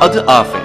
Adı Afet.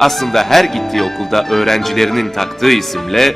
Aslında her gittiği okulda öğrencilerinin taktığı isimle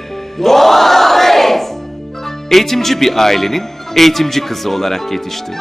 Eğitimci bir ailenin eğitimci kızı olarak yetişti.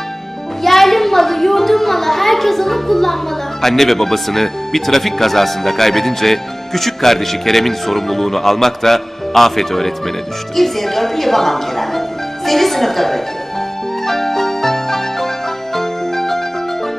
Yerli malı, yurdun malı, herkes onu kullanmalı. Anne ve babasını bir trafik kazasında kaybedince küçük kardeşi Kerem'in sorumluluğunu almak da Afet öğretmene düştü. Kimseye torpil yapamam Keramettin. Seni sınıfta bırakıyorum.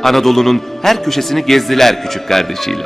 Anadolu'nun her köşesini gezdiler küçük kardeşiyle.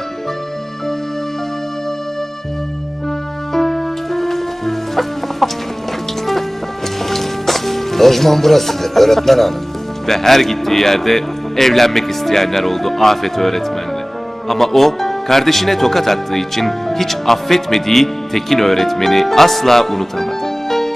Lojman burasıdır öğretmen hanım. Ve her gittiği yerde evlenmek isteyenler oldu Afet öğretmenle. Ama o kardeşine tokat attığı için hiç affetmediği Tekin öğretmeni asla unutamadı.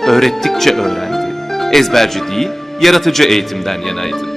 Öğrettikçe öğrendi. Ezberci değil, yaratıcı eğitimden yanaydı.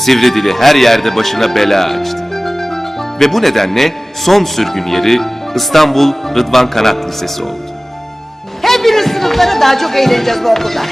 Sivri dili her yerde başına bela açtı. Ve bu nedenle son sürgün yeri İstanbul Rıdvan Kanat Lisesi oldu. Hepiniz sınıfları daha çok eğleneceğiz bu okulda.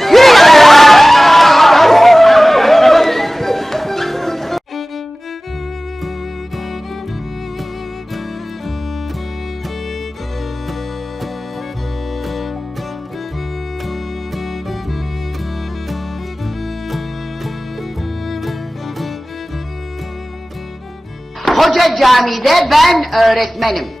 Hoca camide ben öğretmenim.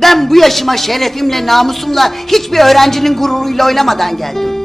Ben bu yaşıma şerefimle, namusumla hiçbir öğrencinin gururuyla oynamadan geldim.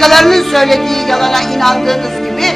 Başkalarının söylediği yalana inandığınız gibi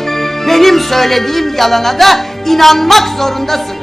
benim söylediğim yalana da inanmak zorundasınız.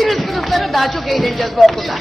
Hepiniz sınıfları daha çok eğleneceğiz bu okulda.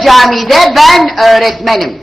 Camide ben öğretmenim.